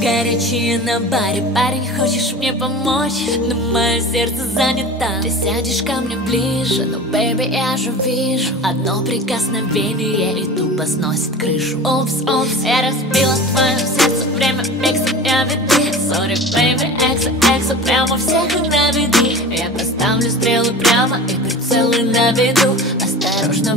Горячие на баре. Парень, хочешь мне помочь? Но мое сердце занято. Ты сядешь ко мне ближе Но, baby, я же вижу. Одно прикосновение И тупо сносит крышу. Oops, oops, я разбила твое сердце. Время экса, я веду Sorry, baby, экса, экса Прямо всех наведи Я поставлю стрелы прямо И прицелы наведу Осторожно,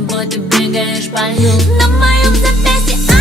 boy, ты бегаешь по льду На моем запястье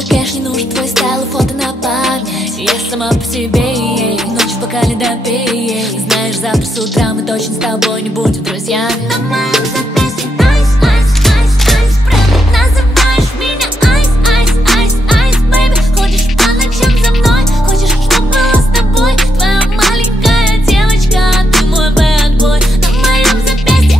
Твой кэш не нужен, твой стайл фото на память Я сама по себе, ей, ночь в бокале допей ей. Знаешь, завтра с утра мы точно с тобой не будем друзьями